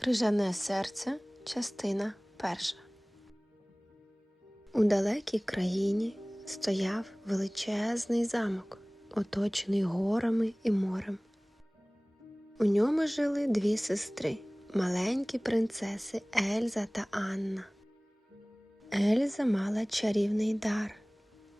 Крижане серце, частина перша. У далекій країні стояв величезний замок, оточений горами і морем. У ньому жили дві сестри, маленькі принцеси Ельза та Анна. Ельза мала чарівний дар.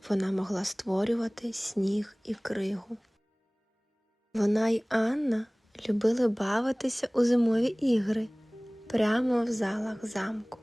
Вона могла створювати сніг і кригу. Вона й Анна любили бавитися у зимові ігри прямо в залах замку.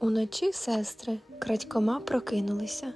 Уночі сестри крадькома прокинулися,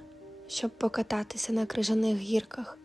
щоб покататися на крижаних гірках,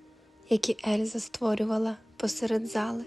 які Ельза створювала посеред зали.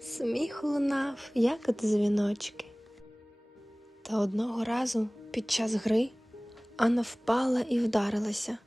Сміх лунав, як дзвіночки. Та одного разу під час гри Анна впала і вдарилася.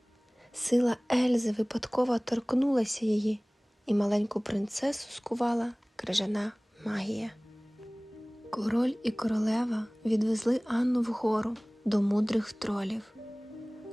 Сила Ельзи випадково торкнулася її, і маленьку принцесу скувала крижана магія. Король і королева відвезли Анну вгору до мудрих тролів.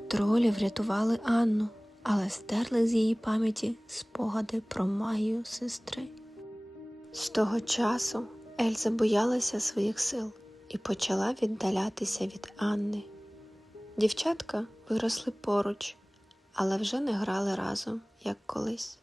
Тролі врятували Анну, але стерли з її пам'яті спогади про магію сестри. З того часу Ельза боялася своїх сил і почала віддалятися від Анни. Дівчатка виросли поруч, але вже не грали разом, як колись.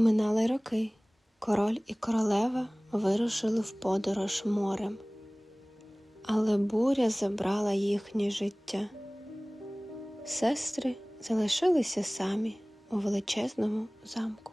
Минали роки. Король і королева вирушили в подорож морем, але буря забрала їхнє життя. Сестри залишилися самі у величезному замку.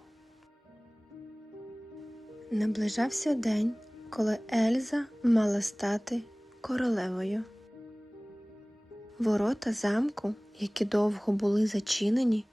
Наближався день, коли Ельза мала стати королевою. Ворота замку, які довго були зачинені,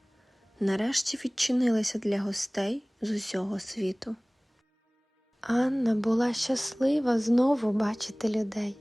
нарешті відчинилися для гостей з усього світу. Анна була щаслива знову бачити людей.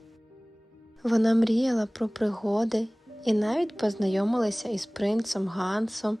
Вона мріяла про пригоди і навіть познайомилася із принцем Гансом,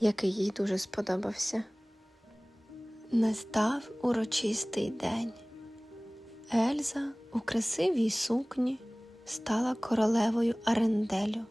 який їй дуже сподобався. Настав урочистий день. Ельза у красивій сукні стала королевою Аренделю.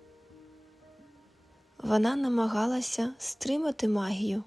Вона намагалася стримати магію,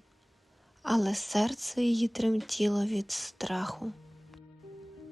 але серце її тремтіло від страху.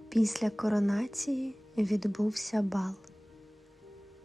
Після коронації відбувся бал.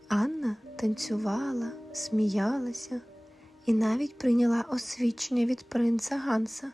Анна танцювала, сміялася і навіть прийняла освічення від принца Ганса.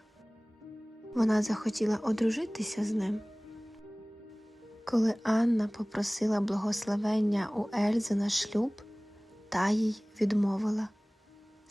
Вона захотіла одружитися з ним. Коли Анна попросила благословення у Ельзи на шлюб, та їй відмовила.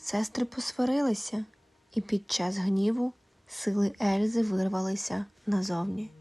Сестри посварилися, і під час гніву сили Ельзи вирвалися назовні.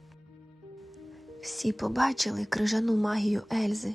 Всі побачили крижану магію Ельзи.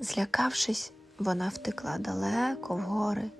Злякавшись, вона втекла далеко в гори,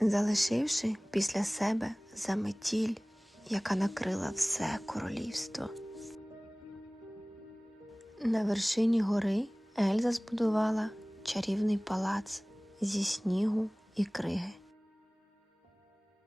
залишивши після себе заметіль, яка накрила все королівство. На вершині гори Ельза збудувала чарівний палац зі снігу і криги.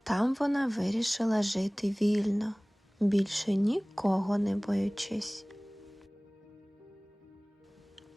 Там вона вирішила жити вільно, більше нікого не боючись.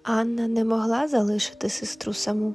Анна не могла залишити сестру саму.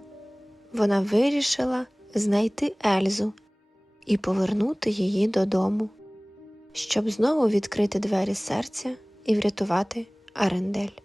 Вона вирішила знайти Ельзу і повернути її додому, щоб знову відкрити двері серця і врятувати Арендель.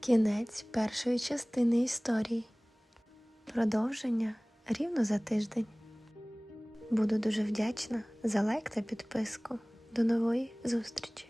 Кінець першої частини історії. Продовження рівно за тиждень. Буду дуже вдячна за лайк та підписку. До нової зустрічі!